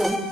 so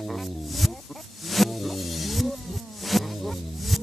Thank you.